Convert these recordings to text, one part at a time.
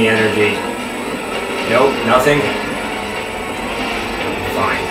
me energy. Nope, nothing. Fine.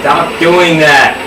Stop doing that!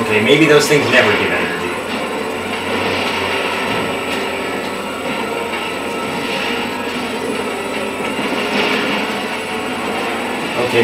Okay, maybe those things never give energy.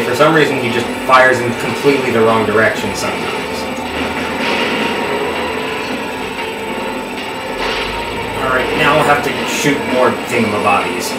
For some reason he just fires in completely the wrong direction sometimes. Alright, now I'll have to shoot more thingamabobbies.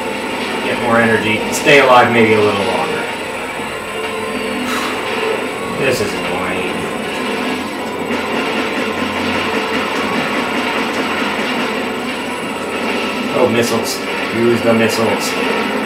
Get more energy, stay alive maybe a little longer. This is annoying. Oh, missiles. Use the missiles.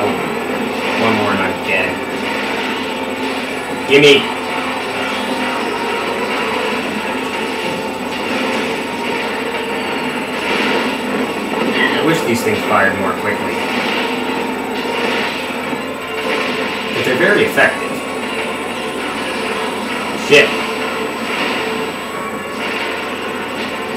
One more and I'm dead. Gimme! I wish these things fired more quickly. But they're very effective. Shit.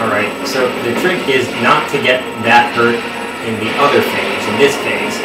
Alright, so the trick is not to get that hurt in the other phase, in this phase,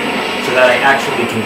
so that I actually can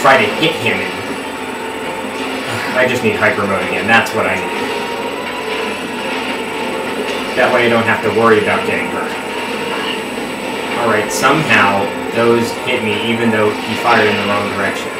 try to hit him. I just need hyper mode again, that's what I need. That way I don't have to worry about getting hurt. Alright, somehow those hit me even though he fired in the wrong direction.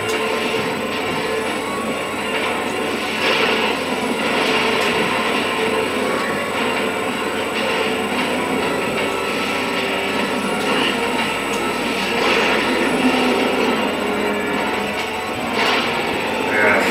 Ugh,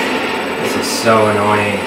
this is so annoying.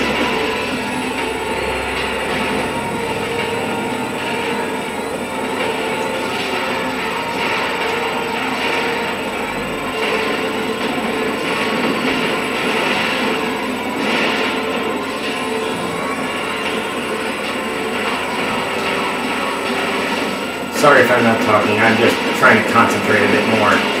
Sorry if I'm not talking, I'm just trying to concentrate a bit more.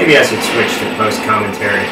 Maybe I should switch to post commentary.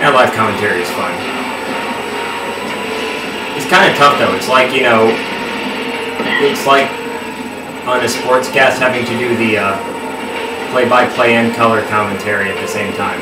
Now live commentary is fun. It's kind of tough though. It's like, you know, it's like on a sportscast having to do the uh, play-by-play and color commentary at the same time.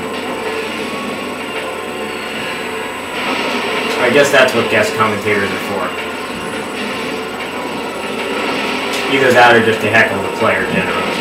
I guess that's what guest commentators are for. Either that or just to heckle the player generally.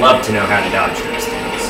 Love to know how to dodge those things.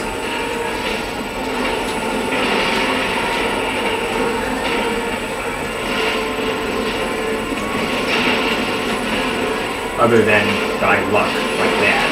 Other than by luck, like that.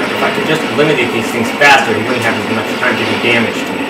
If I could just eliminate these things faster, he wouldn't have as much time to do damage to me.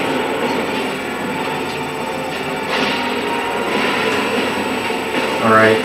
Alright.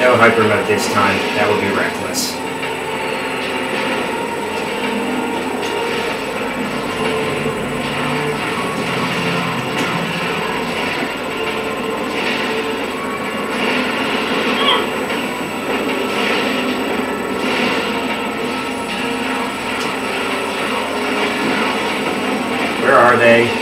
No hyper mode this time. That would be reckless. Where are they?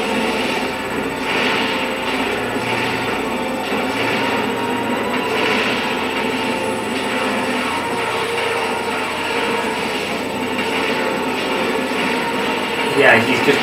Yeah, he's just...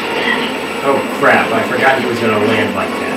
Oh crap, I forgot he was gonna land like that.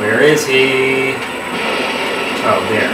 Where is he? Oh, there.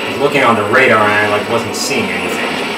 I was looking on the radar and I like wasn't seeing anything.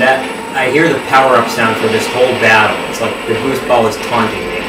That I hear the power-up sound for this whole battle. It's like the boost ball is taunting me.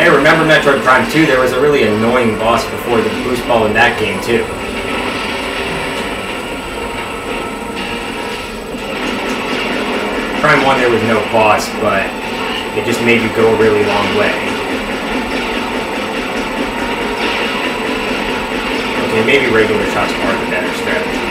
Hey, remember Metroid Prime 2? There was a really annoying boss before the boost ball in that game, too. Prime 1 there was no boss, but it just made you go a really long way. Okay, maybe regular shots are the better strategy.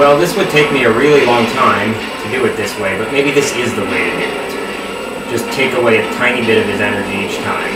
Well, this would take me a really long time to do it this way, but maybe this is the way to do it. Just take away a tiny bit of his energy each time.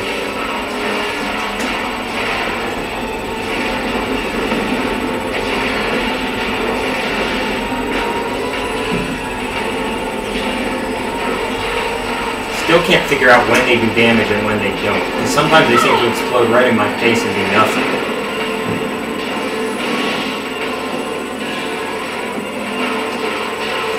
Still can't figure out when they do damage and when they don't, because sometimes they seem to explode right in my face and do nothing.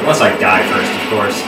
Unless I die first, of course.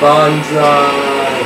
Banzai!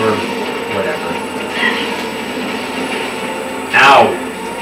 Or whatever. Ow!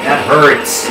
That hurts!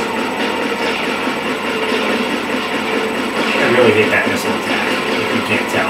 I really hate that missile attack, if you can't tell.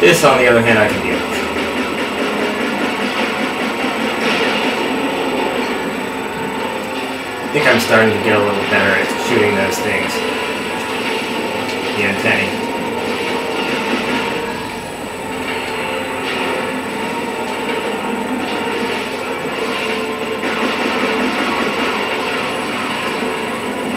This, on the other hand, I can deal with. I think I'm starting to get a little better at shooting those things. The antennae.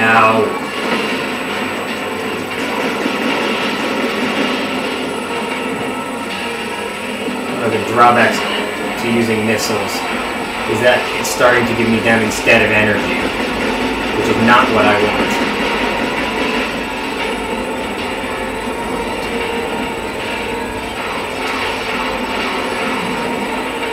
Ow. Drawbacks to using missiles is that it's starting to give me them instead of energy, which is not what I want.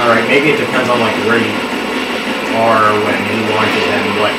Alright, maybe it depends on like where you are when he launches them, what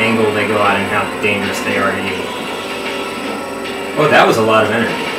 angle they go at and how dangerous they are to you. Oh, that was a lot of energy.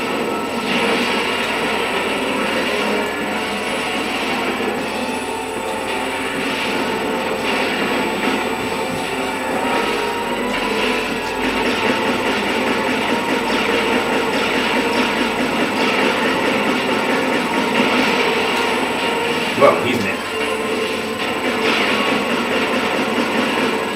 Whoa, he's Nick.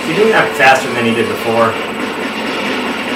Is he doing that faster than he did before?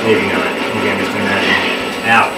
Maybe not. Maybe I'm just imagining it. Ow.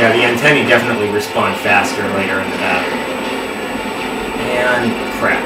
Yeah, the antennae definitely respond faster later in the battle. And crap.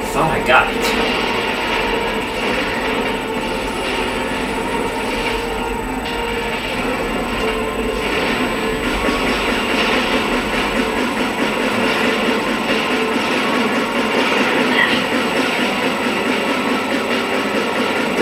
I thought I got it.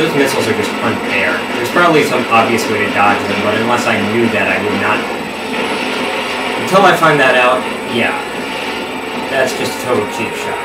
Those missiles are just unfair. There's probably some obvious way to dodge them, but unless I knew that, I would not... Until I find that out, yeah. That's just a total cheap shot.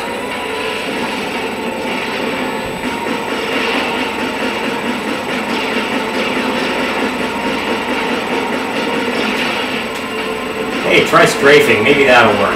Hey, try strafing. Maybe that'll work.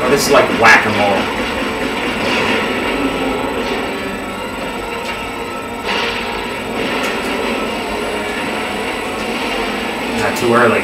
Oh, this is like whack-a-mole. Early.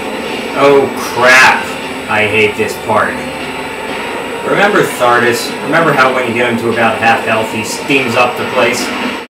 Oh crap! I hate this part. Remember Thardus? Remember how when you get him to about half health, he steams up the place?